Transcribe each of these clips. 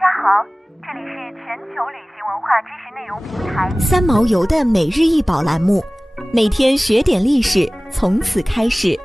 家好，这里是全球旅行文化知识内容平台三毛游的每日一宝栏目，每天学点历史，从此开始。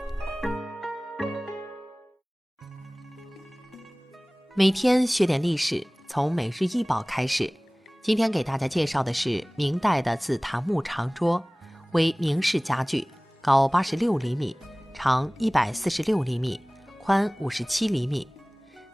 每天学点历史，从每日一宝开始。今天给大家介绍的是明代的紫檀木长桌，为明式家具，高八十六厘米，长一百四十六厘米，宽五十七厘米。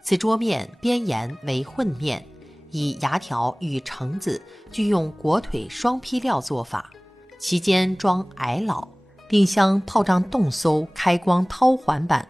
此桌面边沿为混面，以牙条与橙子俱用裹腿双坯料做法，其间装矮老，并镶炮仗洞搜开光掏环板，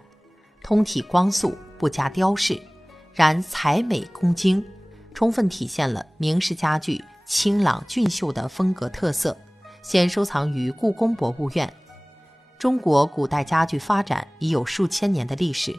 通体光素，不加雕饰，然彩美工精，充分体现了明式家具清朗俊秀的风格特色，现收藏于故宫博物院。中国古代家具发展已有数千年的历史。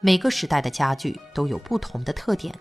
每个时代的家具都有不同的特点，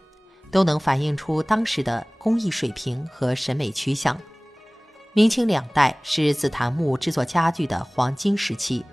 都能反映出当时的工艺水平和审美趋向。明清两代是紫檀木制作家具的黄金时期，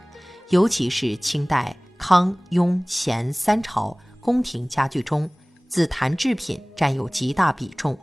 尤其是清代康、雍、乾三朝宫廷家具中，紫檀制品占有极大比重。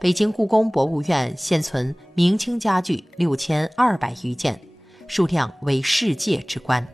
北京故宫博物院现存明清家具六千二百余件，数量为世界之冠。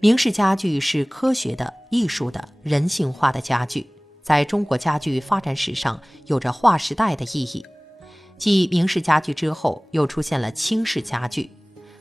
明式家具是科学的、艺术的、人性化的家具，在中国家具发展史上有着划时代的意义。继明式家具之后，又出现了清式家具。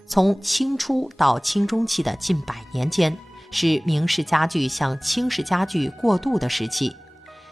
从清初到清中期的近百年间，是明式家具向清式家具过渡的时期，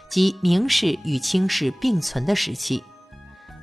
即明式与清式并存的时期。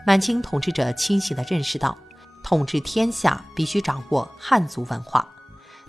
满清统治者清醒地认识到，统治天下必须掌握汉族文化。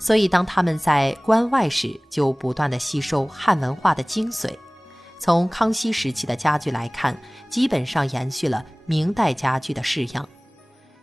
所以，当他们在关外时，就不断的吸收汉文化的精髓。从康熙时期的家具来看，基本上延续了明代家具的式样。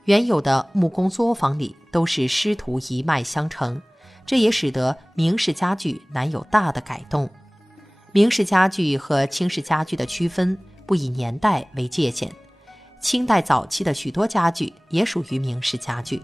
原有的木工作坊里都是师徒一脉相承，这也使得明式家具难有大的改动。明式家具和清式家具的区分不以年代为界限，清代早期的许多家具也属于明式家具。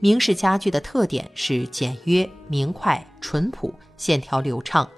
明式家具的特点是简约、明快、淳朴、线条流畅，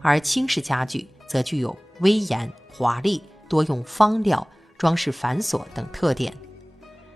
而清式家具则具有威严、华丽、多用方料、装饰繁琐等特点。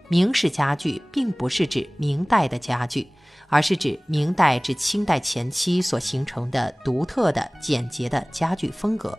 明式家具并不是指明代的家具，而是指明代至清代前期所形成的独特的简洁的家具风格。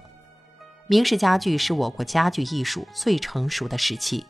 明式家具是我国家具艺术最成熟的时期，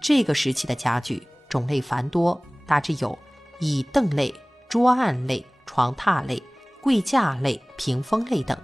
这个时期的家具种类繁多。大致有椅凳类、桌案类、床榻类、柜架类、屏风类等，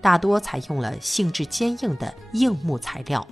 大多采用了性质坚硬的硬木材料，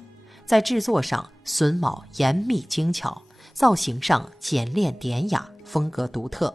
在制作上榫卯严密精巧，造型上简练典雅，风格独特。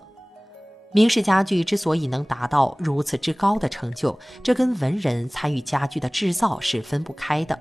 明式家具之所以能达到如此之高的成就，这跟文人参与家具的制造是分不开的。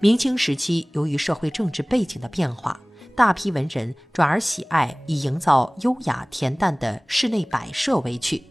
明清时期，由于社会政治背景的变化。大批文人转而喜爱以营造优雅恬淡的室内摆设为趣，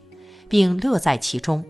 并乐在其中。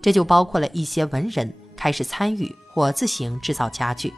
这就包括了一些文人开始参与或自行制造家具。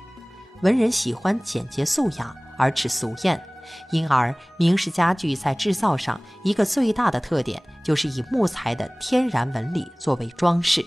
文人喜欢简洁素雅而耻俗艳，因而明式家具在制造上一个最大的特点就是以木材的天然纹理作为装饰，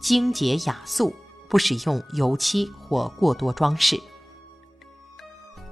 精洁雅素，不使用油漆或过多装饰。